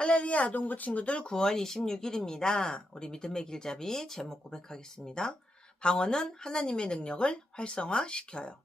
할렐루야 아동부 친구들 9월 26일입니다. 우리 믿음의 길잡이 제목 고백하겠습니다. 방언은 하나님의 능력을 활성화시켜요.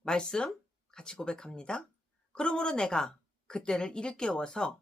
말씀 같이 고백합니다. 그러므로 내가 그때를 일깨워서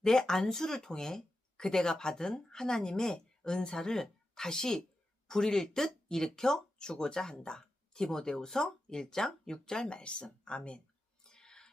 내 안수를 통해 그대가 받은 하나님의 은사를 다시 부릴 듯 일으켜 주고자 한다. 디모데우서 1장 6절 말씀. 아멘.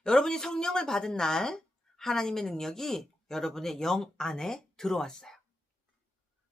여러분이 성령을 받은 날 하나님의 능력이 여러분의 영 안에 들어왔어요.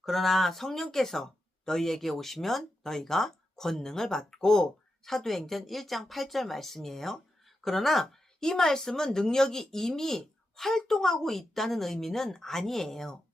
그러나 성령께서 너희에게 오시면 너희가 권능을 받고 사도행전 1장 8절 말씀이에요. 그러나 이 말씀은 능력이 이미 활동하고 있다는 의미는 아니에요.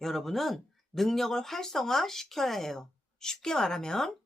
여러분은 능력을 활성화 시켜야 해요. 쉽게 말하면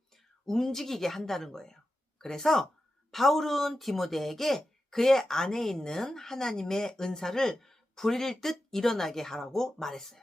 움직이게 한다는 거예요. 그래서 바울은 디모데에게 그의 안에 있는 하나님의 은사를 부릴 듯 일어나게 하라고 말했어요.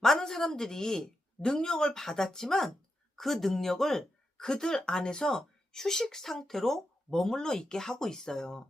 많은 사람들이 능력을 받았지만 그 능력을 그들 안에서 휴식 상태로 머물러 있게 하고 있어요.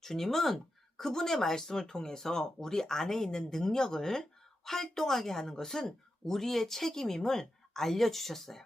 주님은 그분의 말씀을 통해서 우리 안에 있는 능력을 활동하게 하는 것은 우리의 책임임을 알려주셨어요.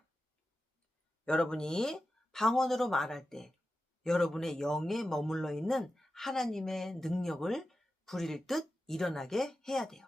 여러분이 방언으로 말할 때 여러분의 영에 머물러 있는 하나님의 능력을 부릴 듯 일어나게 해야 돼요.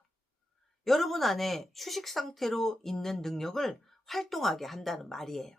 여러분 안에 휴식 상태로 있는 능력을 활동하게 한다는 말이에요.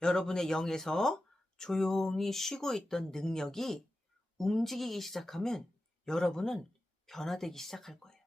여러분의 영에서 조용히 쉬고 있던 능력이 움직이기 시작하면 여러분은 변화되기 시작할 거예요.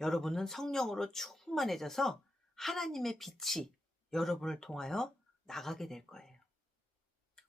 여러분은 성령으로 충만해져서 하나님의 빛이 여러분을 통하여 나가게 될 거예요.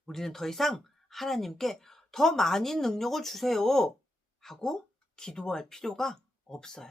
우리는 더 이상 하나님께 더 많은 능력을 주세요 하고 기도할 필요가 없어요.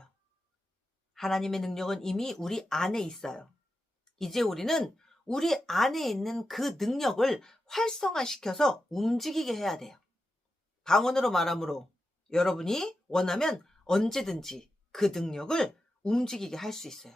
하나님의 능력은 이미 우리 안에 있어요. 이제 우리는 우리 안에 있는 그 능력을 활성화시켜서 움직이게 해야 돼요. 방언으로 말하므로 여러분이 원하면 언제든지 그 능력을 움직이게 할 수 있어요.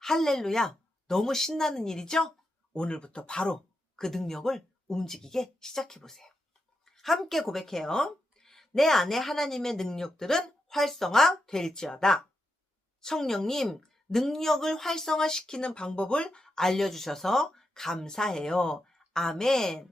할렐루야! 너무 신나는 일이죠? 오늘부터 바로 그 능력을 움직이게 시작해 보세요. 함께 고백해요. 내 안에 하나님의 능력들은 활성화 될지어다. 성령님, 능력을 활성화시키는 방법을 알려주셔서 감사해요. 아멘.